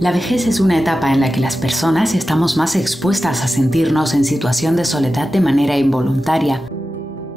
La vejez es una etapa en la que las personas estamos más expuestas a sentirnos en situación de soledad de manera involuntaria,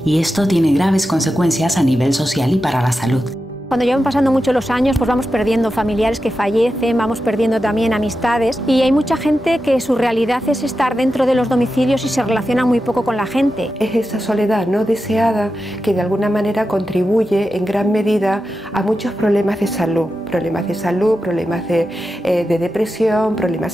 y esto tiene graves consecuencias a nivel social y para la salud. Cuando llevan pasando mucho los años, pues vamos perdiendo familiares que fallecen, vamos perdiendo también amistades y hay mucha gente que su realidad es estar dentro de los domicilios y se relaciona muy poco con la gente. Es esa soledad no deseada que de alguna manera contribuye en gran medida a muchos problemas de salud, problemas de salud, problemas de, eh, de depresión, problemas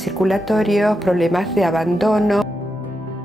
circulatorios, problemas de abandono.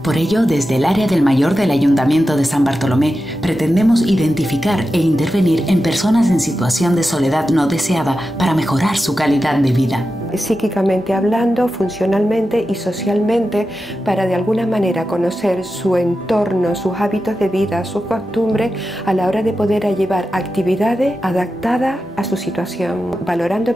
Por ello, desde el área del mayor del Ayuntamiento de San Bartolomé, pretendemos identificar e intervenir en personas en situación de soledad no deseada para mejorar su calidad de vida psíquicamente hablando, funcionalmente y socialmente, para de alguna manera conocer su entorno, sus hábitos de vida, sus costumbres, a la hora de poder llevar actividades adaptadas a su situación, valorando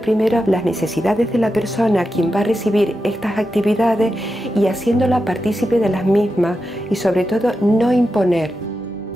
primero las necesidades de la persona quien va a recibir estas actividades y haciéndola partícipe de las mismas y sobre todo no imponer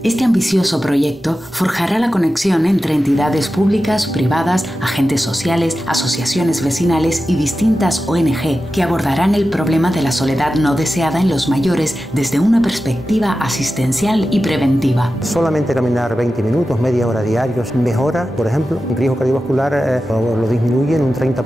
este ambicioso proyecto forjará la conexión entre entidades públicas, privadas, agentes sociales, asociaciones vecinales y distintas ONG que abordarán el problema de la soledad no deseada en los mayores desde una perspectiva asistencial y preventiva. Solamente caminar 20 minutos, media hora diarios, mejora, por ejemplo, un riesgo cardiovascular eh, lo disminuye en un 30%.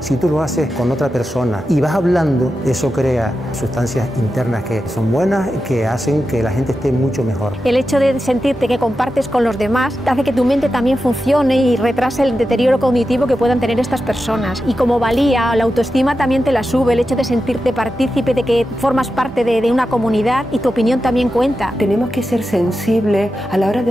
Si tú lo haces con otra persona y vas hablando, eso crea sustancias internas que son buenas, que hacen que la gente esté mucho mejor hecho de sentirte que compartes con los demás hace que tu mente también funcione y retrase el deterioro cognitivo que puedan tener estas personas. Y como valía, la autoestima también te la sube, el hecho de sentirte partícipe, de que formas parte de una comunidad y tu opinión también cuenta. Tenemos que ser sensibles a la hora de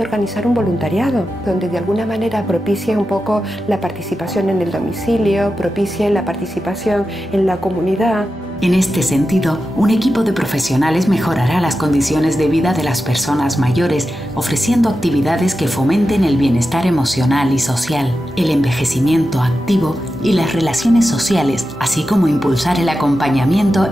organizar un voluntariado, donde de alguna manera propicie un poco la participación en el domicilio, propicie la participación en la comunidad. En este sentido, un equipo de profesionales mejorará las condiciones de vida de las personas mayores, ofreciendo actividades que fomenten el bienestar emocional y social, el envejecimiento activo y las relaciones sociales, así como impulsar el acompañamiento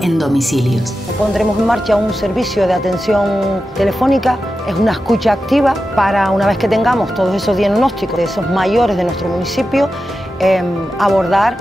en domicilios. Pondremos en marcha un servicio de atención telefónica, es una escucha activa para una vez que tengamos todos esos diagnósticos de esos mayores de nuestro municipio, em, abordar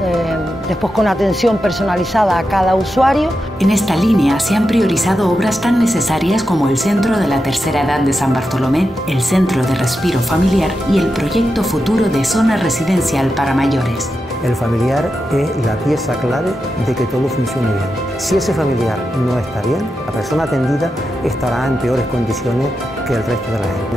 eh, después con atención personalizada a cada usuario. En esta línea se han priorizado obras tan necesarias como el Centro de la Tercera Edad de San Bartolomé, el Centro de Respiro Familiar y el proyecto futuro de zona residencial para mayores. El familiar es la pieza clave de que todo funcione bien. Si ese familiar no está bien, la persona atendida estará en peores condiciones que el resto de la gente.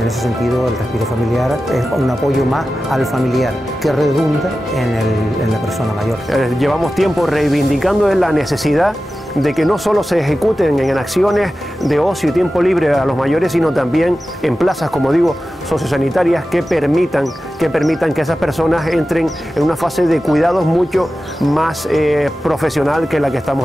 En ese sentido, el respiro familiar es un apoyo más al familiar que redunda en, la persona mayor. Eh, llevamos tiempo reivindicando la necesidad de que no solo se ejecuten en acciones de ocio y tiempo libre a los mayores, sino también en plazas, como digo, sociosanitarias que permitan que, permitan que esas personas entren en una fase de cuidados mucho más eh, profesional que la que estamos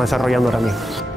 desarrollando ahora mismo.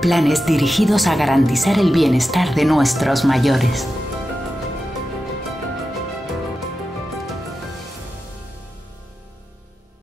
Planes dirigidos a garantizar el bienestar de nuestros mayores.